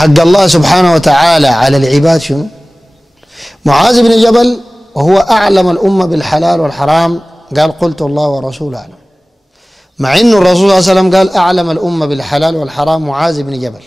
حق الله سبحانه وتعالى على العباد شنو؟ معاذ بن جبل وهو أعلم الأمة بالحلال والحرام. قال قلت الله ورسوله أعلم. مع أنه الرسول صلى الله عليه وسلم قال أعلم الأمة بالحلال والحرام معاذ بن جبل.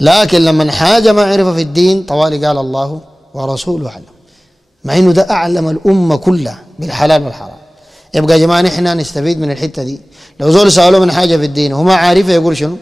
لكن لما حاجة ما عرف في الدين طوالي قال الله ورسوله أعلم. مع أنه ده أعلم الأمة كلها بالحلال والحرام. يبقى يا جماعة نحن نستفيد من الحتة دي. لو زول سألوه من حاجة في الدين وما عارفه يقول شنو؟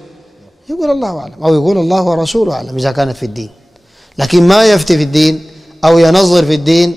يقول الله أعلم أو يقول الله ورسوله أعلم إذا كانت في الدين. لكن ما يفتي في الدين أو ينظر في الدين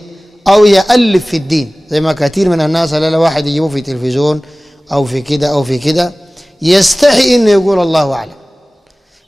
أو يألف في الدين. زي ما كثير من الناس لا واحد يجيبوه في تلفزيون أو في كده أو في كده يستحي إنه يقول الله أعلم.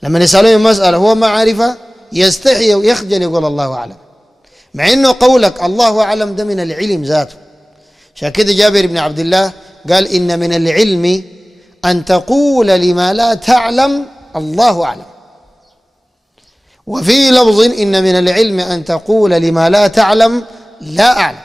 لما يسألوه مسألة هو ما عارفها يستحي ويخجل يقول الله أعلم. مع إنه قولك الله أعلم ده من العلم ذاته. عشان كده جابر بن عبد الله قال إن من العلم أن تقول لما لا تعلم الله أعلم. وفي لفظ إن من العلم أن تقول لما لا تعلم لا أعلم.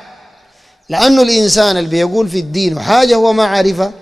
لأنه الإنسان اللي بيقول في الدين وحاجة هو ما عارفها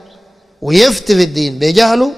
ويفتي في الدين بجهله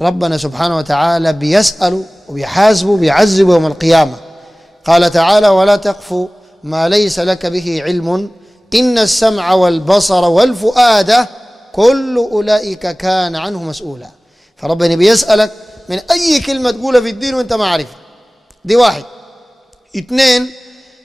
ربنا سبحانه وتعالى بيسأله وبيحاسبه بيعذبه يوم القيامة. قال تعالى ولا تقف ما ليس لك به علم إن السمع والبصر والفؤاد كل أولئك كان عنه مسؤولا. فربنا بيسألك من أي كلمة تقولها في الدين وأنت ما عارفها. دي واحد. اثنين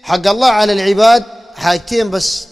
حق الله على العباد حاجتين بس.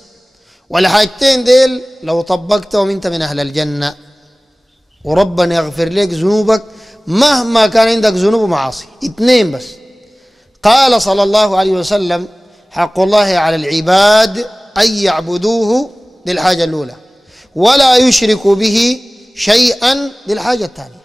والحاجتين ديل لو طبقتهم أنت من أهل الجنة. وربنا يغفر لك ذنوبك مهما كان عندك ذنوب ومعاصي. اثنين بس. قال صلى الله عليه وسلم حق الله على العباد أن يعبدوه للحاجة الأولى. ولا يشركوا به شيئا للحاجة الثانية.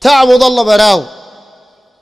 تعبد الله براو.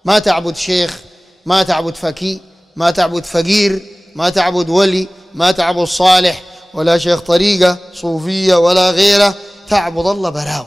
ما تعبد شيخ ما تعبد فكي ما تعبد فقير ما تعبد ولي ما تعبد صالح ولا شيخ طريقة صوفية ولا غيره. تعبد الله براو.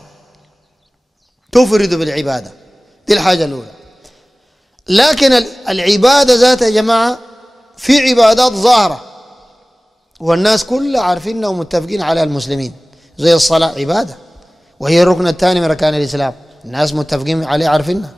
تفرد بالعبادة. دي الحاجة الأولى. لكن العبادة ذاتها يا جماعة في عبادات ظاهرة. والناس كلها عارفينها ومتفقين على المسلمين. زي الصلاة عبادة. وهي الركن الثاني من أركان الإسلام. الناس متفقين عليه عارفينها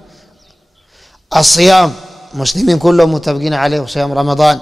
الصيام المسلمين كلهم متفقين عليه وصيام رمضان.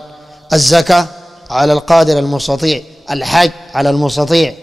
الزكاة على القادر المستطيع الحج على المستطيع.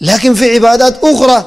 لكن في عبادات أخرى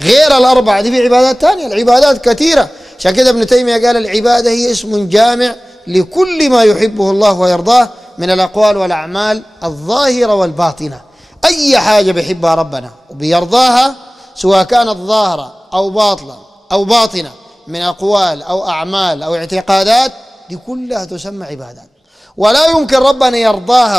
غير الأربعة دي في عبادات ثانية العبادات كثيرة. عشان كده ابن تيمية قال العبادة هي اسم جامع لكل ما يحبه الله ويرضاه من الأقوال والأعمال الظاهرة والباطنة. أي حاجة بيحبها ربنا وبيرضاها سواء كانت ظاهرة أو باطلة أو باطنة من أقوال أو أعمال أو اعتقادات دي كلها تسمى عبادات. ولا يمكن ربنا يرضاها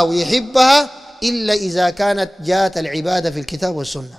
ويحبها إلا إذا كانت جاءت العبادة في الكتاب والسنة.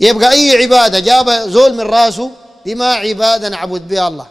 يبقى أي عبادة جاب زول من راسه دي ما عبادة نعبد بها الله.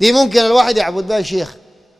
دي ممكن الواحد يعبد بها الشيخ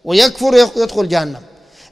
ويكفر يدخل جهنم.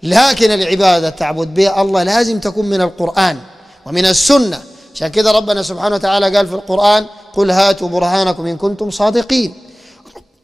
لكن العبادة تعبد بها الله لازم تكون من القرآن ومن السنة. عشان كده ربنا سبحانه وتعالى قال في القرآن قل هاتوا برهانكم إن كنتم صادقين.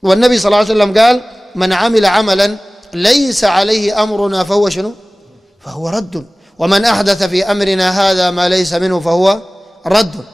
والنبي صلى الله عليه وسلم قال من عمل عملا ليس عليه أمرنا فهو شنو؟ فهو رد. ومن أحدث في أمرنا هذا ما ليس منه فهو رد.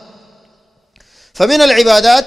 فمن العبادات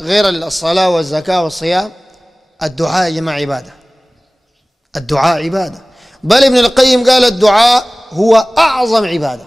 غير الصلاة والزكاة والصيام الدعاء يا جماعة عبادة. الدعاء عبادة. بل ابن القيم قال الدعاء هو أعظم عبادة.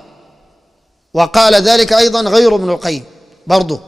وقال ذلك أيضا غير ابن القيم. برضه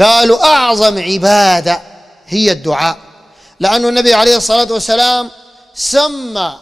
قالوا أعظم عبادة هي الدعاء. لأن النبي عليه الصلاة والسلام سمى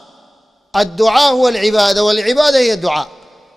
الدعاء هو العبادة والعبادة هي الدعاء.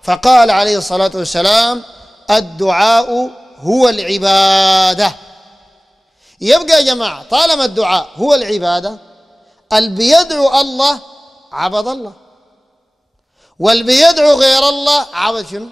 فقال عليه الصلاة والسلام الدعاء هو العبادة. يبقى يا جماعة طالما الدعاء هو العبادة اللي بيدعو الله عبد الله؟ واللي بيدعو غير الله عبد شنو؟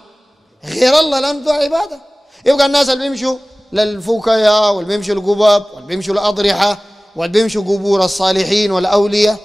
غير الله لأنه عبادة. يبقى الناس اللي بيمشوا للفكياء واللي بيمشوا القبب واللي بيمشوا الأضرحة واللي بيمشوا قبور الصالحين والأولياء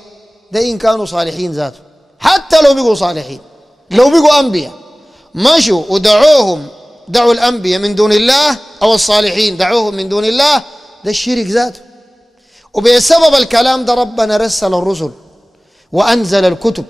ده إن كانوا صالحين ذاته. حتى لو بقوا صالحين لو بقوا أنبياء مشوا ودعوهم دعوا الأنبياء من دون الله أو الصالحين دعوهم من دون الله ده الشرك ذاته. وبسبب الكلام ده ربنا رسل الرسل وأنزل الكتب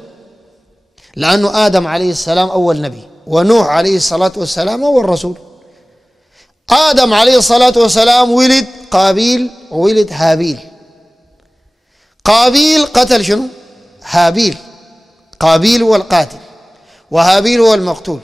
لأنه آدم عليه السلام أول نبي ونوح عليه الصلاة والسلام أول رسول. آدم عليه الصلاة والسلام ولد قابيل وولد هابيل. قابيل قتل شنو؟ هابيل. قابيل هو القاتل وهابيل هو المقتول.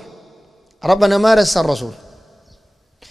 ربنا ما رسل الرسول.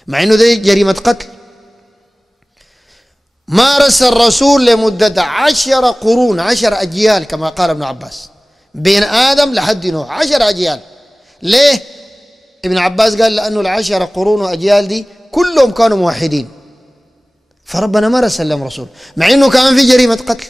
مع إنه دي جريمة قتل. مارس الرسول لمدة عشر قرون عشر أجيال كما قال ابن عباس. بين آدم لحد نوح عشر أجيال. ليه؟ ابن عباس قال لأنه العشر قرون وأجيال دي كلهم كانوا موحدين. فربنا ما رسل لهم رسول مع إنه كان في جريمة قتل.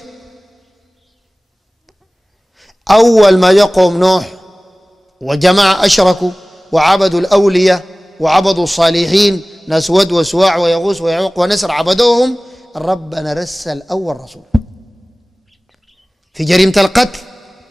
أول ما يقوم نوح وجماعة أشركوا وعبدوا الأولياء وعبدوا الصالحين ناس ود وسواع ويغوث ويعوق ونسر عبدوهم ربنا رسل أول رسول. في جريمة القتل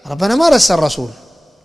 ربنا ما رسل رسول.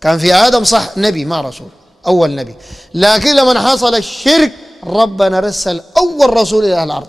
كان في آدم صح نبي ما رسول أول نبي. لكن لما حصل الشرك ربنا رسل أول رسول إلى الأرض.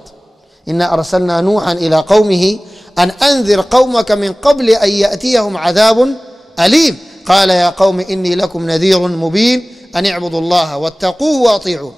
إنا أرسلنا نوحا إلى قومه أن أنذر قومك من قبل أن يأتيهم عذاب أليم. قال يا قوم إني لكم نذير مبين أن اعبدوا الله واتقوه وأطيعوه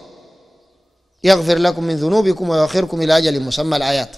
يغفر لكم من ذنوبكم ويؤخركم إلى أجل مسمى الآيات.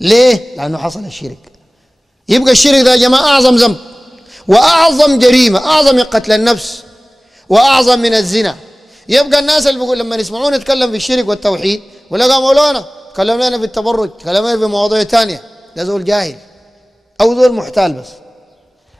ليه؟ لأنه حصل الشرك. يبقى الشرك ده يا جماعة أعظم ذنب وأعظم جريمة أعظم من قتل النفس وأعظم من الزنا. يبقى الناس اللي بيقول لما يسمعون نتكلم في الشرك والتوحيد ولا مولانا تكلم لنا في التبرج تكلم لنا في مواضيع ثانية ده زول جاهل أو زول محتال بس.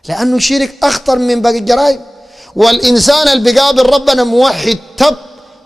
لأنه الشرك أخطر من باقي الجرائم. والإنسان اللي بيقابل ربنا موحد تب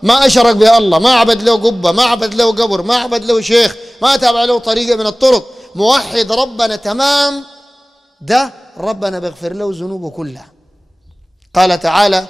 ما أشرك به الله ما عبد له قبة ما عبد له قبر ما عبد له شيخ ما تابع له طريقة من الطرق. موحد ربنا تمام ده ربنا بيغفر له ذنوبه كلها. قال تعالى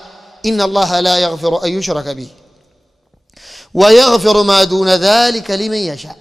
إن الله لا يغفر أن يشرك به ويغفر ما دون ذلك لمن يشاء.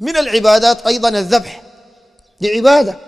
من العبادات أيضا الذبح لعبادة.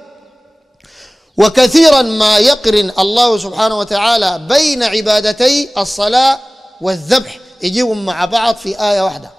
وكثيرا ما يقرن الله سبحانه وتعالى بين عبادتي الصلاة والذبح. يجيهم مع بعض في آية واحدة.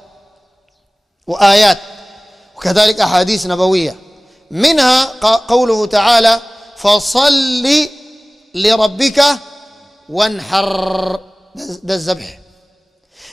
وآيات. وكذلك أحاديث نبوية. منها قوله تعالى فصل لربك وانحر. ده الذبح.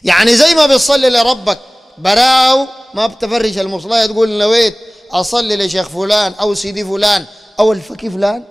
يعني زي ما بتصلي لربك براو ما بتفرش المصلية تقول نويت أصلي لشيخ فلان أو سيدي فلان أو الفكي فلان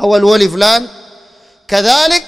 أو الولي فلان. كذلك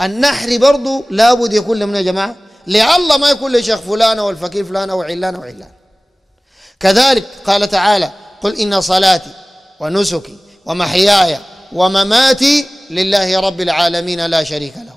النحر برضو لابد يكون لمن يا جماعة؟ لعل ما يكون لشيخ فلان أو الفقير فلان أو علان أو علان. كذلك قال تعالى قل إن صلاتي ونسكي ومحياي ومماتي لله رب العالمين لا شريك له.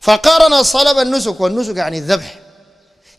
فقارن الصلاة بالنسك والنسك يعني الذبح.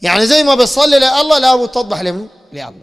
يعني زي ما بتصلي لله لابد تضبح لمن لله.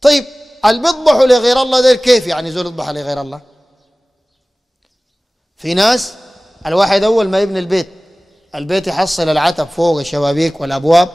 طيب اللي بيذبحوا لغير الله ده كيف يعني زول يذبح لغير الله؟ في ناس الواحد أول ما يبني البيت البيت يحصل العتب فوق الشبابيك والأبواب.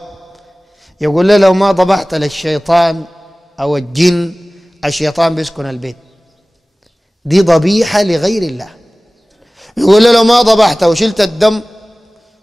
يقول له لو ما ضبحت للشيطان أو الجن الشيطان بيسكن البيت. دي ضبيحة لغير الله. يقول له لو ما ضبحت وشلت الدم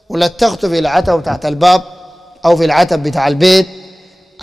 ولتخته في العتب تحت الباب أو في العتب بتاع البيت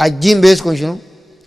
الجن بيسكن شنو؟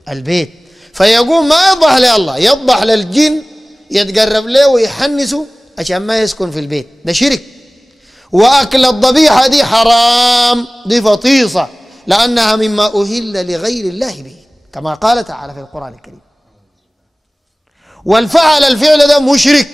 البيت. فيقوم ما يضبح لله يضبح للجن يتقرب له ويحنسه عشان ما يسكن في البيت. ده شرك. وأكل الضبيحة دي حرام دي فطيصه لأنها مما أهل لغير الله به كما قال تعالى في القرآن الكريم. والفعل الفعل ده مشرك.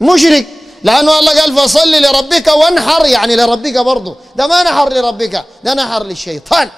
مشرك. لأنه الله قال فصل لربك وانحر يعني لربك برضه ده ما نحر لربك ده نحر للشيطان.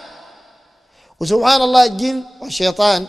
وسبحان الله الجن والشيطان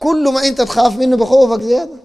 كل ما أنت تخاف منه بخوفك زيادة.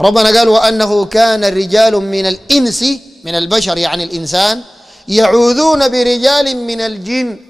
ربنا قال وأنه كان رجال من الإنس من البشر يعني الإنسان يعوذون برجال من الجن.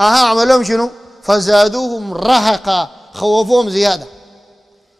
أها عملهم شنو؟ فزادوهم رهقا خوفوهم زيادة.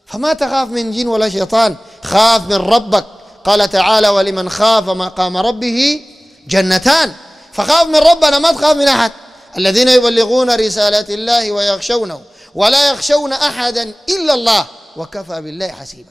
فما تخاف من جن ولا شيطان خاف من ربك. قال تعالى ولمن خاف مقام ربه جنتان. فخاف من ربنا ما تخاف من أحد. الذين يبلغون رسالات الله ويخشونه ولا يخشون أحدا إلا الله وكفى بالله حسيبا.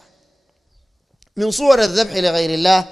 من صور الذبح لغير الله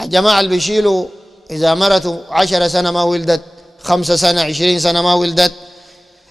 الجماعة اللي بيشيلوا إذا مرته عشر سنة ما ولدت خمسة سنة عشرين سنة ما ولدت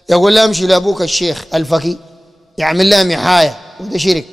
يقول لها امشي لأبوك الشيخ الفقي يعمل لها محاية وده شرك.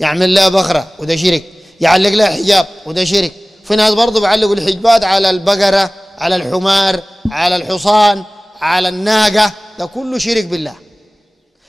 يعمل لها بخرة وده شرك. يعلق لها حجاب وده شرك. في ناس برضه بيعلقوا الحجبات على البقرة على الحمار على الحصان على الناقة. ده كله شرك بالله.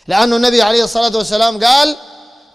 لأن النبي عليه الصلاة والسلام قال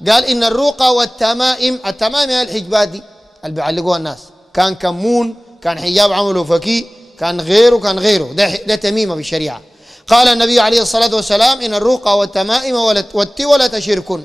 قال إن الرقى والتمائم التمائم هي الحجبات دي اللي بيعلقوها الناس. كان كمون كان حجاب عمله فكي كان غيره كان غيره. ده, ده تميمة بالشريعة. قال النبي عليه الصلاة والسلام إن الرقى والتمائم والتولة شرك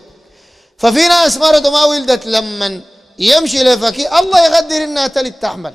ففي ناس مرضوا ما ولدت لما يمشي لفكي الله يقدر إنها تلد تحمل.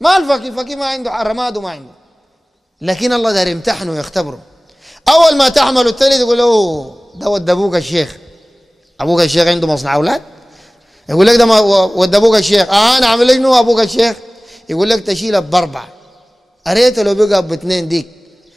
ما الفكي؟ فكي ما عنده رماد وما عنده لكن الله دار يمتحنه ويختبره. أول ما تحمل التلد يقول له ده ود أبوك الشيخ. أبوك الشيخ عنده مصنع أولاد؟ يقول لك ده ود أبوك الشيخ. آه أنا عامل لك أبوك الشيخ. يقول لك تشيله بأربعة. اريته لو بقى باثنين ديك.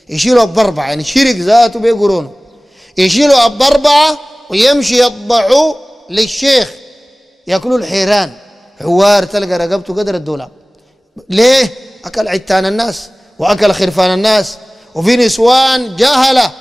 يشيله بأربعة يعني شرك ذاته بيقرونه يشيله بأربعة ويمشي يطبعوا للشيخ. ياكلوا الحيران. حوار تلقى رقبته قدر الدولاب. ليه؟ أكل عتان الناس وأكل خرفان الناس وفي نسوان جهله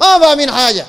ما فاهمين حاجة.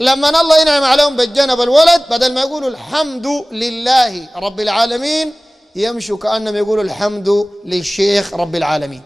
لما الله ينعم عليهم بالجنب الولد بدل ما يقولوا الحمد لله رب العالمين يمشوا كانهم يقولوا الحمد للشيخ رب العالمين.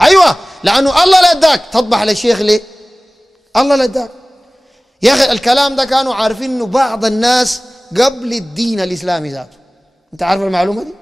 أيوه لأنه الله لا اداك تطبح للشيخ ليه؟ الله لا اداك يا أخي الكلام ده كانوا عارفين إنه بعض الناس قبل الدين الإسلامي ذاته. أنت عارف المعلومة دي؟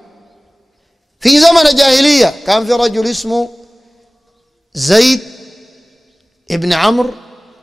في زمن الجاهلية كان في رجل اسمه زيد ابن عمرو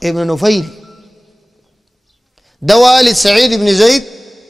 ابن نفيل. ده والد سعيد بن زيد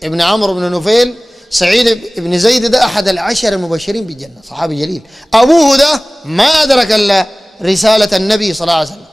ابن عمرو بن نفيل. سعيد بن زيد ده أحد العشر المبشرين بالجنة صحابي جليل. أبوه ده ما أدرك رسالة النبي صلى الله عليه وسلم.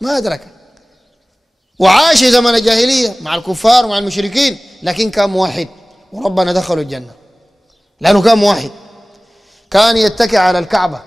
ما أدرك. وعاش زمن الجاهلية مع الكفار ومع المشركين لكن كان موحد. وربنا دخله الجنة. لأنه كان موحد. كان يتكئ على الكعبة.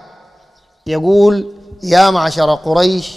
يقول يا معشر قريش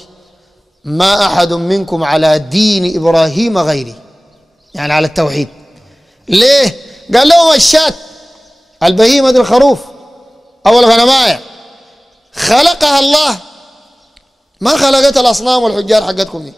ما أحد منكم على دين إبراهيم غيري. يعني على التوحيد. ليه؟ قال لهم الشاة البهيمة دي الخروف أو الغنماية. خلقها الله. ما خلقت الأصنام والحجار حقتكم دي.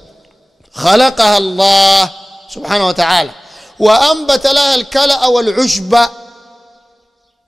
خلقها الله سبحانه وتعالى. وأنبت لها الكلأ والعشب.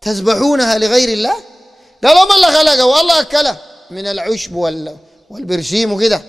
تذبحونها لغير الله؟ قالوا ما الله خلقها؟ والله أكلها من العشب وال والبرسيم وكده.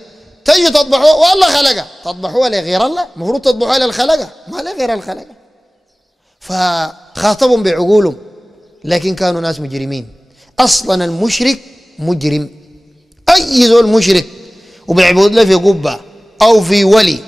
تجي تطبحوها والله خلقها. تطبحوها لغير الله؟ المفروض تطبحوها للخلقة. ما لغير الخلقة. فخاطبهم بعقولهم. لكن كانوا ناس مجرمين. أصلا المشرك مجرم. أي زول مشرك. وبيعبد له في قبة. أو في ولي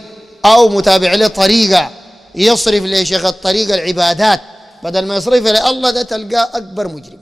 أو متابع له طريقه يصرف لشيخ الطريقة العبادات بدل ما يصرف الله ده تلقاه أكبر مجرم.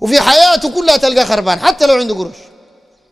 وفي حياته كلها تلقاه خربان حتى لو عنده قروش.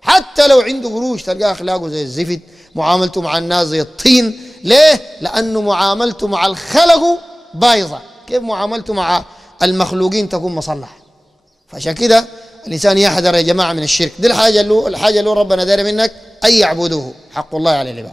حتى لو عنده قروش تلقاه أخلاقه زي الزفت معاملته مع الناس زي الطين. ليه؟ لأنه معاملته مع الخلق بايظة. كيف معاملته مع المخلوقين تكون مصلحة؟ فعشان كده الإنسان يحذر يا جماعة من الشرك. دي الحاجة اللي الحاجة اللي ربنا دار منك. أن يعبدوه. حق الله على العباد.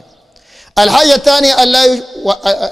الحاجة الثانية أن لا يش...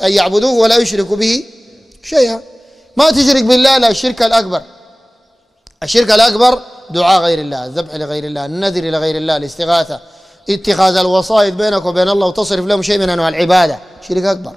أن يعبدوه ولا يشركوا به شيئا. ما تشرك بالله لا الشرك الأكبر. الشرك الأكبر دعاء غير الله الذبح لغير الله النذر لغير الله الاستغاثة اتخاذ الوسائط بينك وبين الله وتصرف لهم شيء من أنواع العبادة. شرك أكبر.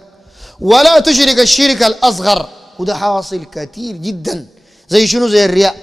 ولا تشرك الشرك الأصغر. وده حاصل كثير جدا. زي شنو؟ زي الرياء.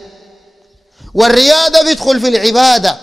والرياء ده بيدخل في العبادة.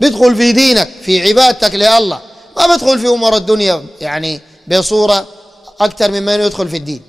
بيدخل في دينك في عبادتك لله. ما بيدخل في أمور الدنيا يعني بصورة أكثر مما يدخل في الدين.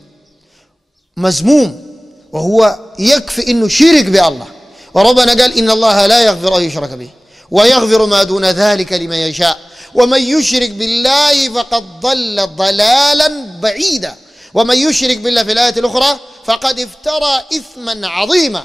مذموم وهو يكفي إنه شرك بالله. وربنا قال إن الله لا يغفر أن يشرك به ويغفر ما دون ذلك لمن يشاء. ومن يشرك بالله فقد ضل ضلالا بعيدا. ومن يشرك بالله في الآية الأخرى فقد افترى إثما عظيما.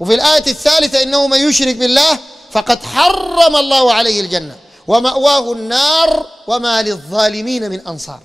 وفي الآية الثالثة إنه من يشرك بالله فقد حرم الله عليه الجنة ومأواه النار وما للظالمين من أنصار.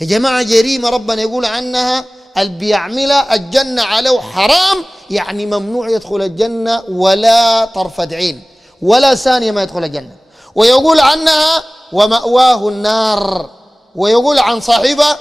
يا جماعة جريمة ربنا يقول عنها اللي بيعملها الجنة عليه حرام يعني ممنوع يدخل الجنة ولا طرفة عين ولا ثانية ما يدخل الجنة. ويقول عنها ومأواه النار ويقول عن صاحبه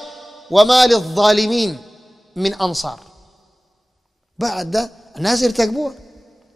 وما للظالمين من أنصار. بعد ده الناس يرتكبوها.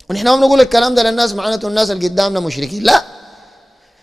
ونحن ما بنقول الكلام ده للناس معناته الناس اللي قدامنا مشركين. لا.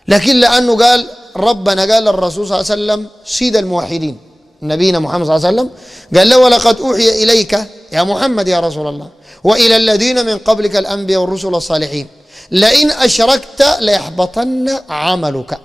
لكن لأنه قال ربنا قال للرسول صلى الله عليه وسلم سيد الموحدين. نبينا محمد صلى الله عليه وسلم قال له ولقد أوحي إليك يا محمد يا رسول الله وإلى الذين من قبلك الأنبياء والرسل الصالحين. لئن أشركت ليحبطن عملك.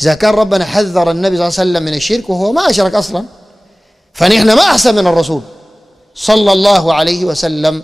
إذا كان ربنا حذر النبي صلى الله عليه وسلم من الشرك وهو ما أشرك أصلا فنحن ما أحسن من الرسول صلى الله عليه وسلم.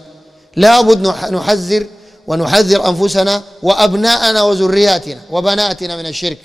لابد نحذر ونحذر أنفسنا وأبناءنا وذرياتنا وبناتنا من الشرك.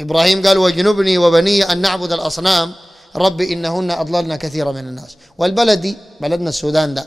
إبراهيم قال واجنبني وبني أن نعبد الأصنام. رب إنهن أضللن كثيرا من الناس. والبلد دي بلدنا السودان ده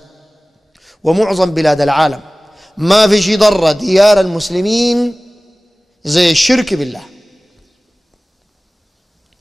ومعظم بلاد العالم. ما في شيء ضر ديار المسلمين زي الشرك بالله.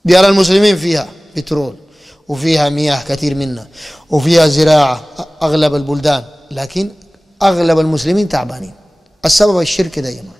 ديار المسلمين فيها بترول وفيها مياه كثير منها وفيها زراعة أغلب البلدان. لكن أغلب المسلمين تعبانين. السبب الشرك ده يا جماعة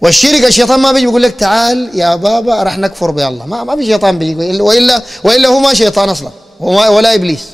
والشرك الشيطان ما بيجي يقول لك تعال يا بابا راح نكفر بالله. ما ما في شيطان بيجي والا وإلا هو ما شيطان أصلا. ولا إبليس.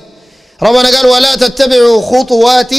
ربنا قال ولا تتبعوا خطوات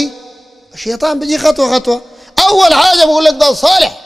الشيطان بيجي خطوه خطوة. أول حاجة بقول لك ده صالح.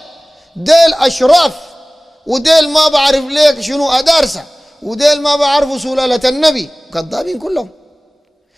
ديل أشراف. وديل ما بعرف ليك شنو أدارسه. وديل ما بعرفوا سلالة النبي. كذابين كلهم.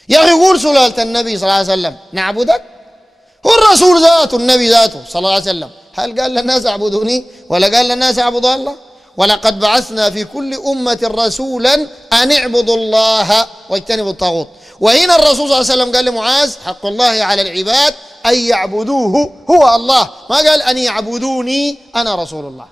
يا أخي قول سلالة النبي صلى الله عليه وسلم نعبدك؟ هو الرسول ذاته النبي ذاته صلى الله عليه وسلم. هل قال للناس اعبدوني؟ ولا قال للناس اعبدوا الله؟ ولقد بعثنا في كل أمة رسولا أن اعبدوا الله واجتنبوا الطاغوت. وهنا الرسول صلى الله عليه وسلم قال لمعاذ حق الله على العباد أن يعبدوه هو الله. ما قال أن يعبدوني أنا رسول الله.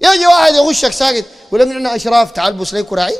يجي واحد يغشك ساكت ولا من أشراف تعال بوس لي كراعي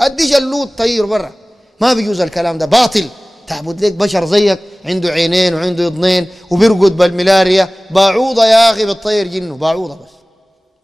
أدي جلود طير برا. ما بيجوز الكلام ده باطل. تعبد لك بشر زيك عنده عينين وعنده اذنين وبيرقد بالملاريا. باعوضة يا أخي بتطير جنه باعوضة بس.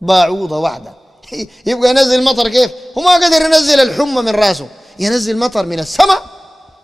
باعوضة واحدة. يبقى ينزل مطر كيف؟ هو ما قدر ينزل الحمى من راسه. ينزل مطر من السماء.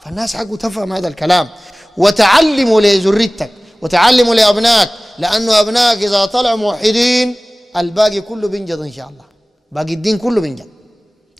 فالناس حقه تفهم هذا الكلام. وتعلموا لذريتك وتعلموا لابنائك لأنه ابنائك إذا طلعوا موحدين الباقي كله بينجد إن شاء الله. باقي الدين كله بينجد.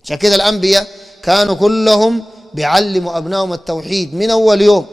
عشان كده الأنبياء كانوا كلهم بيعلموا ابنائهم التوحيد من أول يوم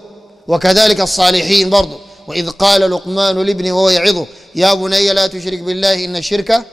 وكذلك الصالحين برضه وإذ قال لقمان لابنه وهو يعظه يا بني لا تشرك بالله إن الشرك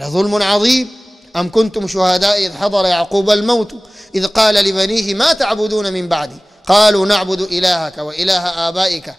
لظلم عظيم. أم كنتم شهداء إذ حضر يعقوب الموت؟ إذ قال لبنيه ما تعبدون من بعدي؟ قالوا نعبد إلهك وإله آبائك.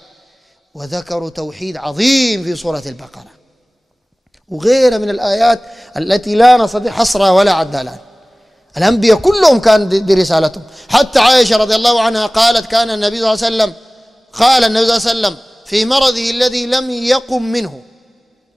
وذكروا توحيد عظيم في سورة البقرة. وغيرها من الآيات التي لا نستطيع حصرها ولا عدها الأنبياء كلهم كان دي رسالتهم. حتى عائشة رضي الله عنها قالت كان النبي صلى الله عليه وسلم قال النبي صلى الله عليه وسلم في مرضه الذي لم يقم منه.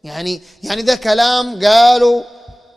يعني يعني ده كلام قالوا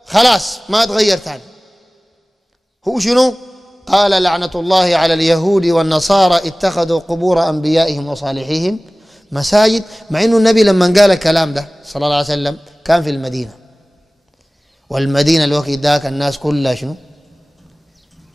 خلاص ما تغير ثاني. هو شنو؟ قال لعنة الله على اليهود والنصارى اتخذوا قبور أنبيائهم وصالحيهم مساجد مع أنه النبي لما قال الكلام ده صلى الله عليه وسلم كان في المدينة. والمدينة الوقت ذاك الناس كلها شنو؟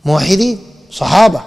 موحدين صحابة.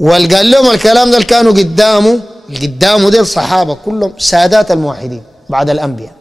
والقال لهم الكلام ده كانوا قدامه قدامه ديل صحابة كلهم سادات الموحدين بعد الأنبياء.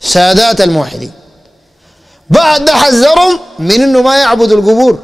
سادات الموحدين. بعد ده حذرهم من إنه ما يعبدوا القبور.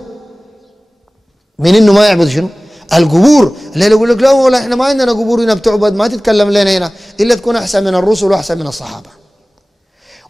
من إنه ما يعبد شنو؟ القبور. اللي يقول لك لا والله إحنا ما عندنا قبور هنا بتعبد ما تتكلم لنا هنا إلا تكون أحسن من الرسل وأحسن من الصحابة.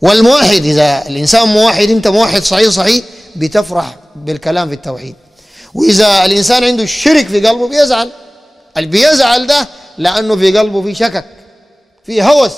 والموحد إذا الإنسان موحد أنت موحد صحيح صحيح بتفرح بالكلام في التوحيد. وإذا الإنسان عنده الشرك في قلبه بيزعل. اللي بيزعل ده لأنه في قلبه في شكك في هوس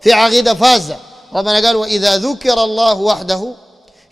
في عقيدة فازه ربنا قال وإذا ذكر الله وحده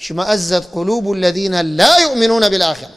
اشمأزت قلوب الذين لا يؤمنون بالآخرة.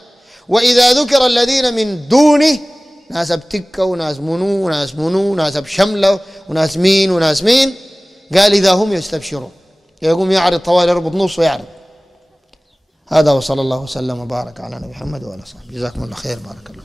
وإذا ذكر الذين من دونه ناس بتكة وناس منو وناس منو ناس بشملة وناس مين وناس مين؟ قال إذا هم يستبشرون يقوم يعرض طوال يربط نص ويعرض هذا وصلى الله وسلم وبارك على نبي محمد وعلى صحبه جزاكم الله خير. بارك الله